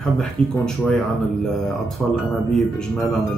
بنحب نحكيكم شوي عن الأطفال الانابيب اجمالا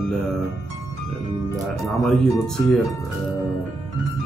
العملية بتصير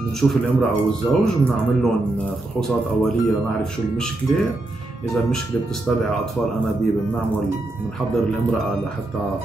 بنشوف الإمرأة والزوج بنعمل لهم فحوصات أولية لنعرف شو المشكلة. إذا المشكلة بتستدعي أطفال انابيب بنعمل بنحضر الإمرأة لحتى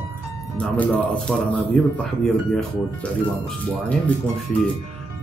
نعمل لها أطفال انابيب التحضير بياخذ تقريبا أسبوعين بيكون في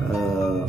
آه،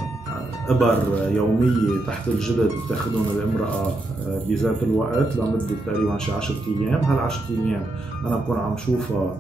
ابر يوميه تحت الجلد بتاخذهم الامرأة آه، بذات الوقت لمدة تقريبا شي 10 أيام، هال 10 أيام أنا بكون عم شوفها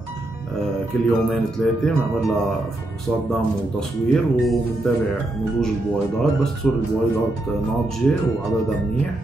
آه، كل يومين ثلاثة بنعمل لها فحوصات دم وتصوير وبنتابع نضوج البويضات. بس تصير البويضات ناضجة وعددها منيح.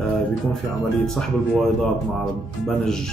بيكون في عملية سحب البويضات مع بنج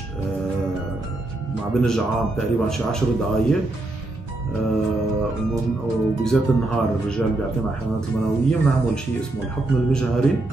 مع بنج عام تقريبا شي 10 دقائق وبذات النهار الرجال بيعطينا الحيوانات المنوية بنعمل شيء اسمه الحقن المجهري.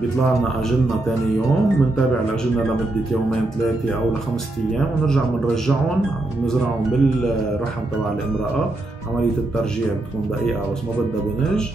بيطلع لنا اجنه ثاني يوم بنتابع الاجنه لمدة يومين ثلاثة أو لخمسة أيام ونرجع بنرجعهم بنزرعهم بالرحم تبع الامرأة. عملية الترجيع بتكون دقيقة بس ما بدها بنج.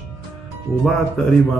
وبعد تقريبا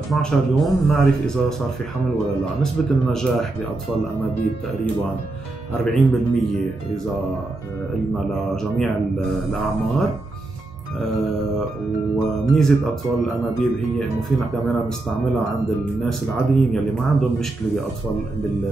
12 آه، يوم نعرف إذا صار في حمل ولا لا. نسبة النجاح بأطفال الانابيب تقريبا 40% إذا آه، قلنا لجميع الأعمار. آه، وميزة أطفال الأنابيب هي إنه فينا كمان نستعملها عند الناس العاديين يلي ما عندهم مشكلة بأطفال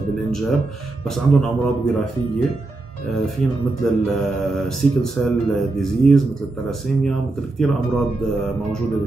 بالإنجاب بس عندهم أمراض وراثية. في مثل ال sickle cell disease مثل التلاسيميا مثل كثير أمراض موجودة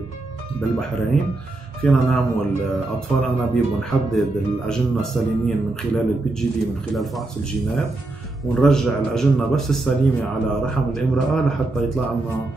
بالبحرين. فينا نعمل أطفال أنابيب ونحدد الأجنة السليمين من خلال ال PGD من خلال فحص الجينات ونرجع الأجنة بس السليمة على رحم الامرأة لحتى يطلع لنا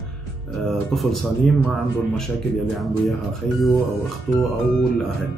آه، طفل سليم ما عنده المشاكل يلي عنده إياها خيه أو أخته أو الأهل.